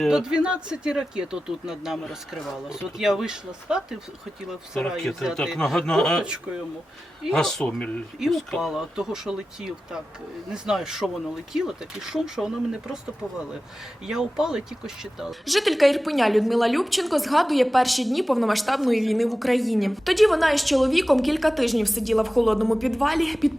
До 12 ракет отут над нами розкривалось. От я вийшла з хати, хотіла в сараї Ракети взяти так на, на кофточку йому. І, Гасомель. і упала від того, що летів так. Не знаю, що воно летіло, такий шум, що воно мене просто повалило. Я упала і тільки щитала. Жителька Ірпеня Людмила Любченко згадує перші дні повномасштабної війни в Україні. Тоді вона із чоловіком кілька тижнів сиділа в холодному підвалі під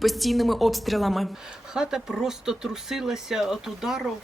постійними обстрілами. Хата просто трусилася від ударів.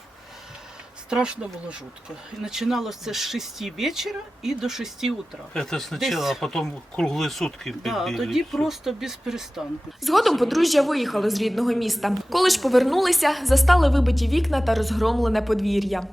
Страшно було жутко. І починалося це з 6 вечора і до 6 утра. Это сначала, а потом круглые сутки Да, били. тоді просто без перестанку. Згодом подружжя виїхало з рідного міста. Коли ж повернулися, застали вибиті вікна та розгромлене подвір'я.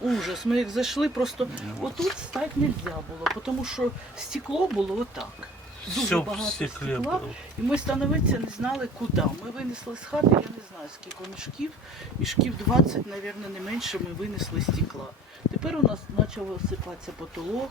Ужас. Ми як зайшли, просто отут стати не можна було, тому що стекло було отак. Дуже Все в багато стекле стекла. І ми становитися не знали, куди. Ми винесли з хати, я не знаю, скільки мішків. Мішків 20, мабуть, не менше ми винесли стекла. Тепер у нас почав осипатися потолок,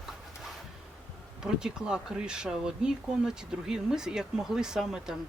протекла криша в одній кімнаті, в другій. Ми як могли саме там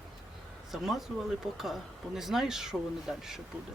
замазували поки, бо не знаєш, що воно далі буде.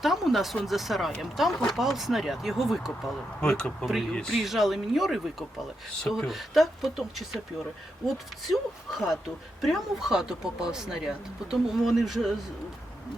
Там у нас он за сараєм, там попав снаряд, його викопали. Викопали, При, є. приїжджали міньори, викопали. Сапер. так, потім чи сапьори. От в цю хату, прямо в хату попав снаряд. Потім вони вже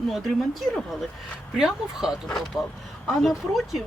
ну, відремонтували, прямо в хату попав. А напроти е,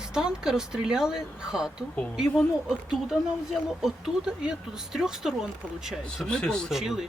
з танка розстріляли хату. О. І воно оттуда нам взяло, оттуда і оттуда. З трьох сторон, виходить. Ми отримали.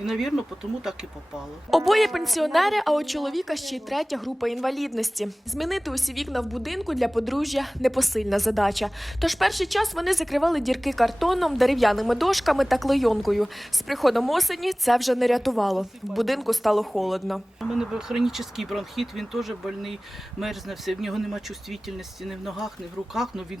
І, навірно, тому так і попало. Обоє пенсіонери, а у чоловіка ще й третя група інвалідності. Змінити усі вікна в будинку для подружжя непосильна задача. Тож перший час вони закривали дірки картоном, дерев'яними дошками та клейонкою. З приходом осені це вже не рятувало. В будинку стало холодно. У мене був хронічний бронхіт, він теж больний, мерзне все. В нього нема чувствительності ні в ногах, ні в руках, але він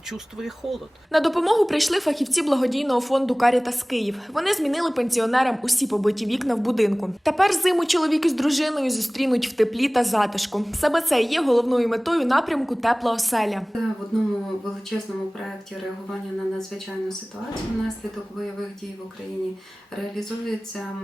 чувствує холод. На допомогу прийшли фахівці благодійного фонду Карітас Київ. Вони змінили пенсіонерам усі побиті вікна в будинку. Тепер зиму чоловік із дружиною зустрінуть в теплі та затишку. Саме це є головною метою напрямку Тепла оселя. В одному величезному проєкті реагування на надзвичайну ситуацію внаслідок бойових дій в Україні реалізується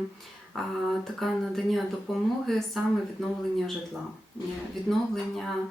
а, така надання допомоги саме відновлення житла, Е, відновлення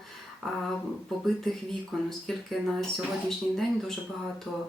побитих вікон, оскільки на сьогоднішній день дуже багато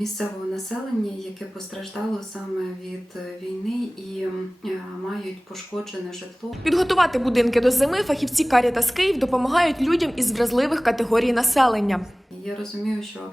місцевого населення, яке постраждало саме від війни і е, мають пошкоджене житло. Підготувати будинки до зими фахівці Карітас Київ допомагають людям із вразливих категорій населення. Я розумію, що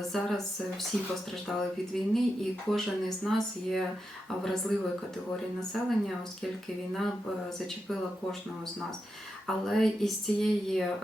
зараз всі постраждали від війни, і кожен із нас є вразливою категорією населення, оскільки війна зачепила кожного з нас. Але із цієї е,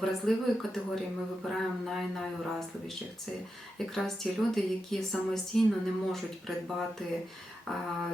вразливої категорії ми вибираємо най найуразливіших. Це якраз ті люди, які самостійно не можуть придбати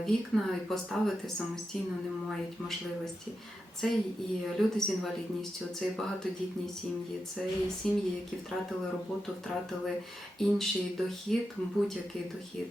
вікна і поставити самостійно не мають можливості. Це і люди з інвалідністю, це і багатодітні сім'ї, це і сім'ї, які втратили роботу, втратили інший дохід, будь-який дохід.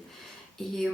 І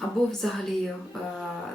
або взагалі е,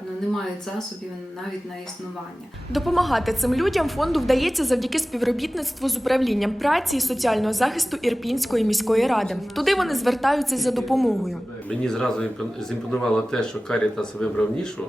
ну, не мають засобів навіть на існування. Допомагати цим людям фонду вдається завдяки співробітництву з управлінням праці і соціального захисту Ірпінської міської ради. Туди вони звертаються за допомогою. Мені зразу імпон- зімпонувало те, що Карітас вибрав нішу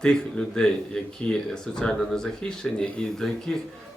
тих людей, які соціально незахищені і до яких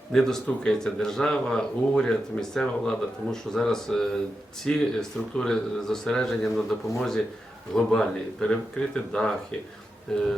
не достукається держава, уряд, місцева влада, тому що зараз е, ці структури зосередження на допомозі глобальній, перекрити дахи, е, е,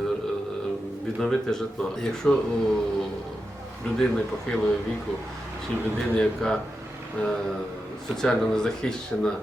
відновити житло. Якщо людини похилого віку чи людини, яка соціально незахищена,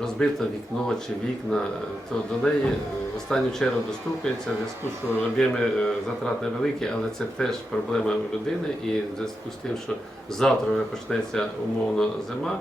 розбите вікно чи вікна, е, то до неї е, в останню чергу достукається в зв'язку, що об'єми е, затрат невеликі, але це теж проблема людини. І в зв'язку з тим, що завтра вже почнеться умовно зима.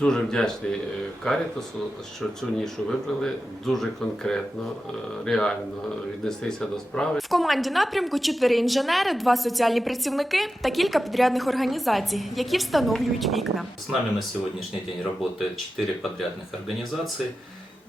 е, Дуже вдячний е, Карітасу, що цю нішу вибрали дуже конкретно, е, реально віднестися до справи. В команді напрямку чотири інженери, два соціальні працівники та кілька підрядних організацій, які встановлюють вікна. С нами на сегодняшний день работает 4 подрядных организаций,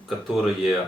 которые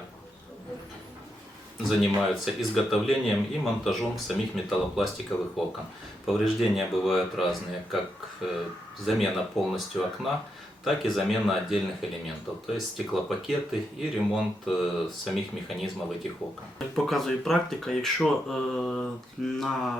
занимаются изготовлением и монтажом самих металлопластиковых окон. Повреждения бывают разные, как э, замена полностью окна, так и замена отдельных элементов, то есть стеклопакеты и ремонт э, самих механизмов этих окон. Як показує практика, якщо е, на,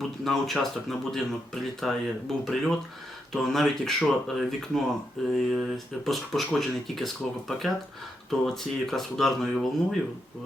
буд- на участок, на будинок прилітає, був прильот, то навіть якщо е, вікно е, пос- пошкоджений тільки склопакет, то цією якраз ударною волною е,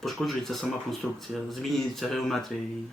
пошкоджується сама конструкція, змінюється геометрія її.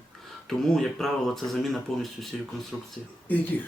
Тому, як правило, це заміна повністю всієї конструкції. Этих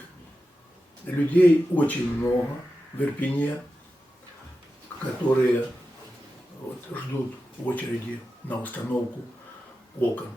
людей очень много в Ирпене, которые вот, ждут очереди на установку окон.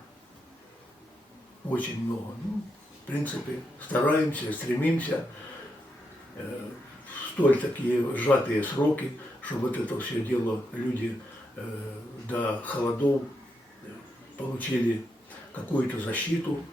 Очень много. Ну, в принципе, стараемся, стремимся э, в столь такие сжатые сроки, чтобы вот это все дело люди э, до холодов получили какую-то защиту,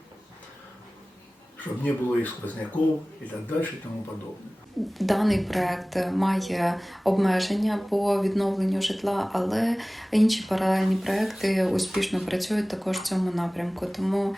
чтобы не было и сквозняков и так дальше и тому подобное. Даний проект має обмеження по відновленню житла, але інші паралельні проекти успішно працюють також в цьому напрямку. Тому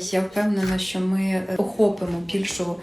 я впевнена, що ми охопимо більшу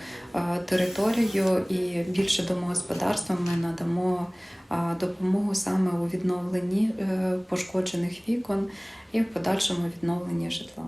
територію і більше домогосподарствам ми надамо допомогу саме у відновленні е, пошкоджених вікон і в подальшому відновленні житла.